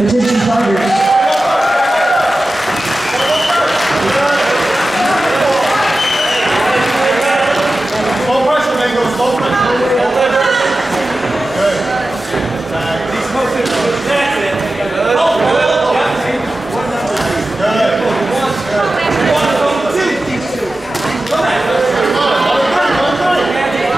Attention drivers.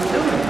I'm doing.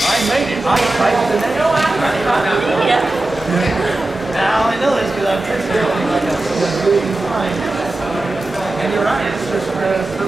I made it. I typed it. Now I know this because I'm just like a. And you're right. It's just uh,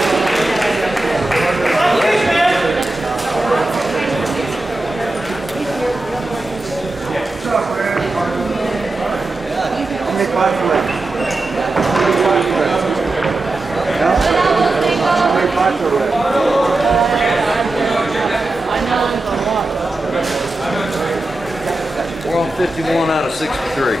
51 out of 63.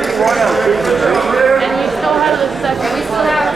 51 out of 63. And you still have the second. We still have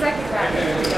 second practice.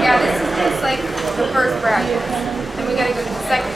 Yeah, this is just like the first practice. Then we gotta go to the second.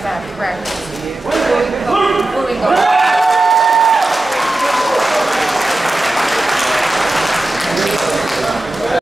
Where we.